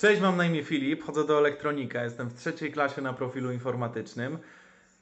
Cześć, mam na imię Filip, chodzę do Elektronika, jestem w trzeciej klasie na profilu informatycznym.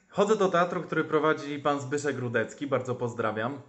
Chodzę do teatru, który prowadzi pan Zbyszek Rudecki, bardzo pozdrawiam.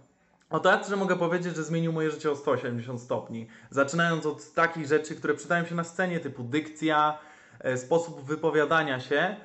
O teatrze mogę powiedzieć, że zmienił moje życie o 180 stopni. Zaczynając od takich rzeczy, które przydają się na scenie, typu dykcja, e, sposób wypowiadania się,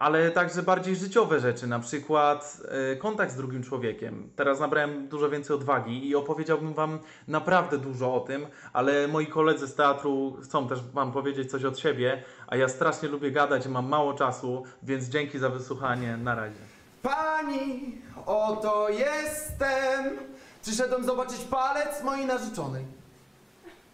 ale także bardziej życiowe rzeczy, na przykład e, kontakt z drugim człowiekiem. Teraz nabrałem dużo więcej odwagi i opowiedziałbym Wam naprawdę dużo o tym, ale moi koledzy z teatru chcą też Wam powiedzieć coś od siebie, a ja strasznie lubię gadać i mam mało czasu, więc dzięki za wysłuchanie. Na razie. Pani, oto jestem. Przyszedłem zobaczyć palec mojej narzeczonej.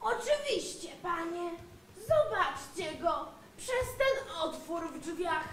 Oczywiście, panie. Otwór w drzwiach.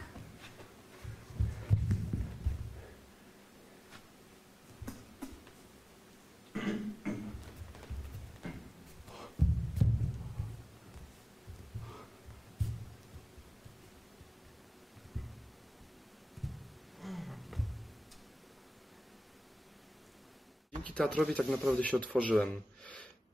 Dzięki teatrowi tak naprawdę się otworzyłem.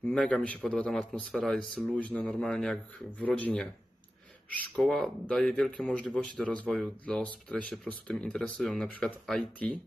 Mega mi się podoba tam atmosfera, jest luźno, normalnie jak w rodzinie. Szkoła daje wielkie możliwości do rozwoju dla osób, które się po prostu tym interesują, na przykład IT. Yy,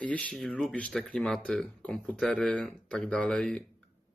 Jeśli lubisz te klimaty, komputery, tak dalej,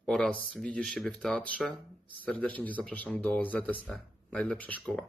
oraz widzisz siebie w teatrze, serdecznie Cię zapraszam do ZSE, najlepsza szkoła.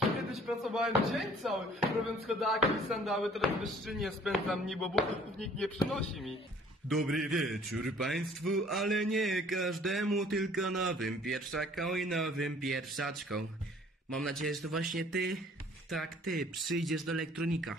Kiedyś pracowałem dzień cały, robiąc chodaki i sandały, teraz bezczynnie spędzam dni, bo butów nikt nie przynosi mi. Dobry wieczór Państwu, ale nie każdemu, tylko nowym pierwszakom i nowym pierwszaczkom. Mam nadzieję, że to właśnie Ty, tak Ty, przyjdziesz do elektronika.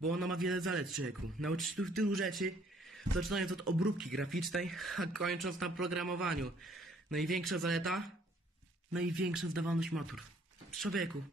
Bo ona ma wiele zalet, człowieku. Nauczysz się tu tylu rzeczy, zaczynając od obróbki graficznej, a kończąc na programowaniu. Największa zaleta? Największa zdawalność matur. Człowieku,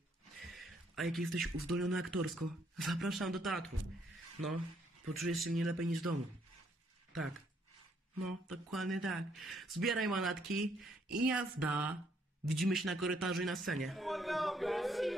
a jak jesteś uzdolniony aktorsko, zapraszam do teatru. No, poczujesz się nie lepiej niż w domu. Tak. No, dokładnie tak. Zbieraj manatki i jazda. Widzimy się na korytarzu i na scenie.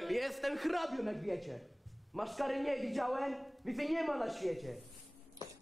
Jestem hrabią, jak wiecie. Maszkary nie widziałem, Wi-Fi nie ma na świecie.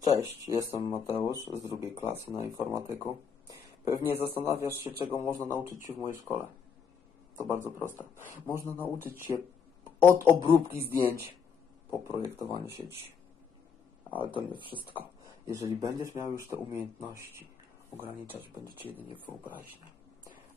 Cześć, jestem Mateusz z drugiej klasy na informatyku. Pewnie zastanawiasz się, czego można nauczyć się w mojej szkole. To bardzo proste. Można nauczyć się od obróbki zdjęć po projektowanie sieci. Ale to nie wszystko. Jeżeli będziesz miał już te umiejętności, ograniczać będzie cię jedynie wyobraźnia.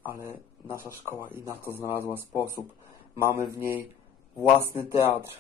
Ale nasza szkoła i na to znalazła sposób. Mamy w niej własny teatr,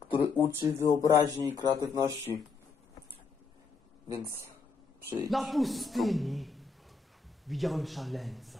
który uczy wyobraźni i kreatywności. Więc przyjdź. Na pustyni widziałem szaleńca,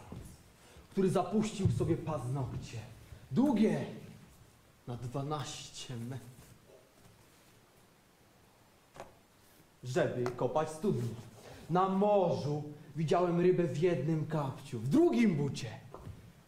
który zapuścił sobie paznokcie. Długie na 12 metrów. Żeby kopać studnie. Na morzu widziałem rybę w jednym kapciu, w drugim bucie,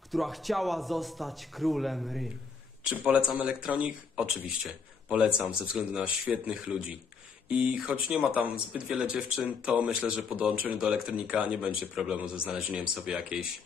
która chciała zostać królem ryb. Czy polecam elektronik? Oczywiście. Polecam ze względu na świetnych ludzi. I choć nie ma tam zbyt wiele dziewczyn, to myślę, że po dołączeniu do elektronika nie będzie problemu ze znalezieniem sobie jakiejś.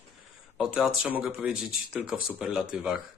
O teatrze mogę powiedzieć tylko w superlatywach.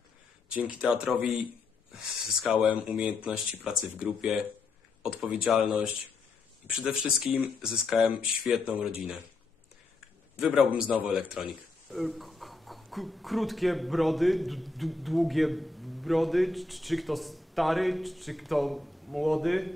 Dzięki teatrowi zyskałem umiejętności pracy w grupie, odpowiedzialność i przede wszystkim zyskałem świetną rodzinę. Wybrałbym znowu elektronik. K- krótkie brody, długie brody, czy, czy kto stary, czy, czy kto młody.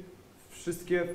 Wszystkie,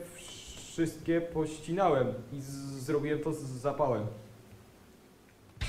wszystkie pościnałem i zrobiłem to z zapałem.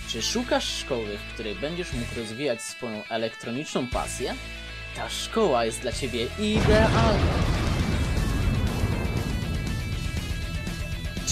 Czy szukasz szkoły, w której będziesz mógł rozwijać swoją elektroniczną pasję? Ta szkoła jest dla Ciebie idealna.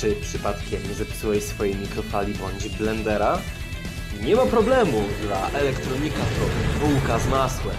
Czy przypadkiem nie zepsułeś swojej mikrofali bądź blendera? Nie ma problemu, dla elektronika to bułka z masłem.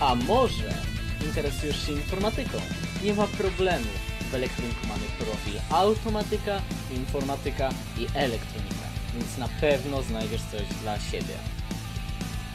A może interesujesz się informatyką? Nie ma problemu. W elektroniku mamy profil automatyka, informatyka i elektronika, więc na pewno znajdziesz coś dla siebie.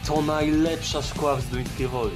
To najlepsza szkoła w Zduńskiej Woli.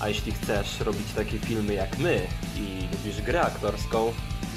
A jeśli chcesz robić takie filmy jak my i lubisz grę aktorską,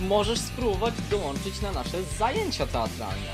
Możesz spróbować dołączyć na nasze zajęcia teatralne.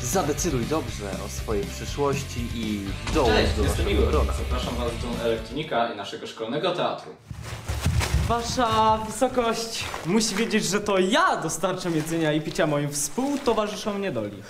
zadecyduj dobrze o swojej przyszłości i dołącz Cześć, do jestem naszego Igor. grona. Zapraszam Was do Elektronika i naszego szkolnego teatru. Wasza wysokość musi wiedzieć, że to ja dostarczam jedzenia i picia moim współtowarzyszom niedoli.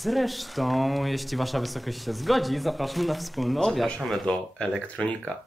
Zresztą, jeśli wasza wysokość się zgodzi, zapraszam na wspólny obiad. Zapraszamy do elektronika.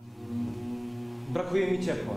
Brakuje mi ciepła.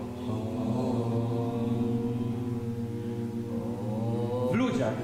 W ludziach.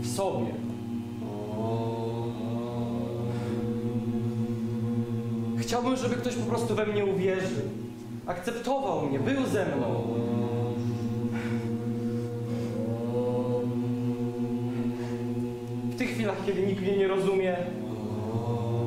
W sobie. Chciałbym, żeby ktoś po prostu we mnie uwierzył. Akceptował mnie, był ze mną. Kiedy nikt mnie nie rozumie,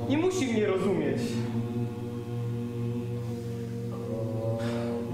nie musi mnie rozumieć.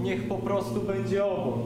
Niech po prostu będzie obok.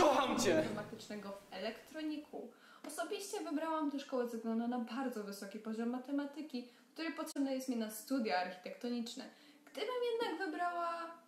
Kocham cię! matematycznego w elektroniku. Osobiście wybrałam tę szkołę ze względu na bardzo wysoki poziom matematyki, który potrzebny jest mi na studia architektoniczne. Gdybym jednak wybrała,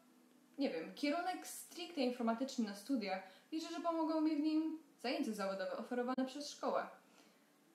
nie wiem, kierunek stricte informatyczny na studiach, liczę, że pomogą mi w nim zajęcia zawodowe oferowane przez szkołę.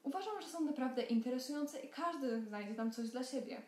Uważam, że są naprawdę interesujące i każdy znajdzie tam coś dla siebie.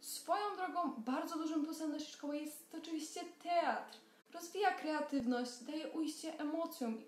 Swoją drogą, bardzo dużym plusem naszej szkoły jest oczywiście teatr. Rozwija kreatywność, daje ujście emocjom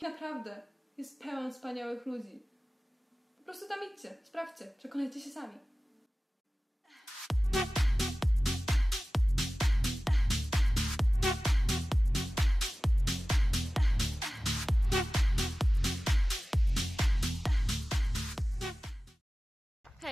i naprawdę jest pełen wspaniałych ludzi. Po prostu tam idźcie, sprawdźcie, przekonajcie się sami.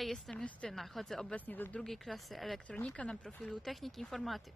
Hej, jestem Justyna. Chodzę obecnie do drugiej klasy elektronika na profilu Technik Informatyk.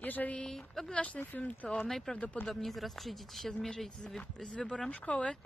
Jeżeli oglądasz ten film, to najprawdopodobniej zaraz przyjdzie Ci się zmierzyć z, wy- z wyborem szkoły.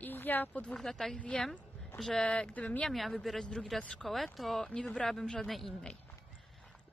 I ja po dwóch latach wiem, że gdybym ja miała wybierać drugi raz szkołę, to nie wybrałabym żadnej innej.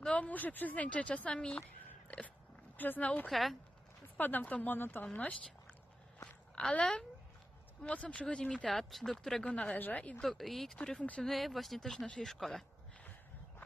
No, muszę przyznać, że czasami przez naukę wpadam w tą monotonność, ale mocą przychodzi mi teatr, do którego należę i, do, i który funkcjonuje właśnie też w naszej szkole.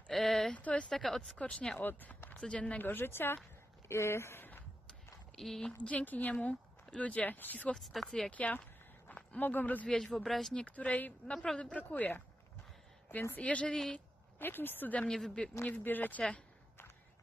E, To jest taka odskocznia od codziennego życia e, i dzięki niemu ludzie, ścisłowcy tacy jak ja, mogą rozwijać wyobraźnię, której naprawdę brakuje. Więc jeżeli jakimś cudem nie, wybie- nie wybierzecie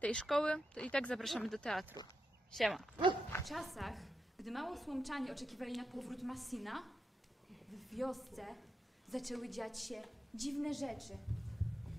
tej szkoły, to i tak zapraszamy do teatru. Siema. W czasach, gdy mało słomczanie oczekiwali na powrót Massina, w wiosce zaczęły dziać się dziwne rzeczy.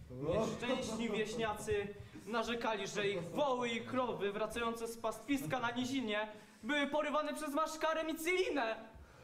Nieszczęśni wieśniacy narzekali, że ich woły i krowy wracające z pastwiska na nizinie były porywane przez maszkarę Micylinę,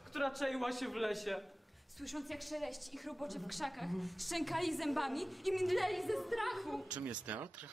która czaiła się w lesie. Słysząc jak szeleści ich robocze w krzakach, szczękali zębami i mdleli ze strachu. Czym jest teatr?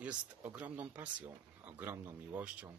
Jest ogromną pasją, ogromną miłością,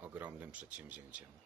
ogromnym przedsięwzięciem.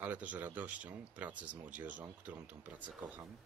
Ale też radością pracy z młodzieżą, którą tą pracę kocham.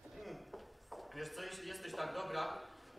Wiesz co, jeśli jesteś tak dobra,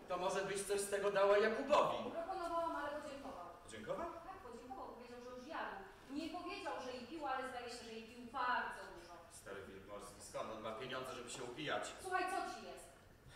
to może byś coś z tego dała Jakubowi. Proponowałam, ale podziękował. Dziękował? Tak, podziękował. Powiedział, że już jadł. Nie powiedział, że i pił, ale zdaje się, że i pił bardzo dużo. Stary wilk morski, skąd on ma pieniądze, żeby się upijać? Słuchaj, co ci jest?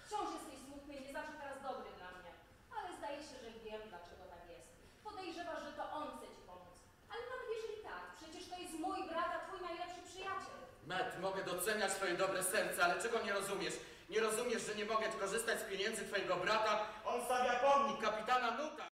Wciąż jesteś smutny i nie zawsze teraz dobry dla mnie. Ale zdaje się, że wiem, dlaczego tak jest. Podejrzewasz, że to on chce ci pomóc. Ale nawet jeżeli tak, przecież to jest mój brat, a twój najlepszy przyjaciel. Matt, mogę doceniać twoje dobre serce, ale czego nie rozumiesz? Nie rozumiesz, że nie mogę korzystać z pieniędzy twojego brata? On stawia pomnik kapitana Nuta.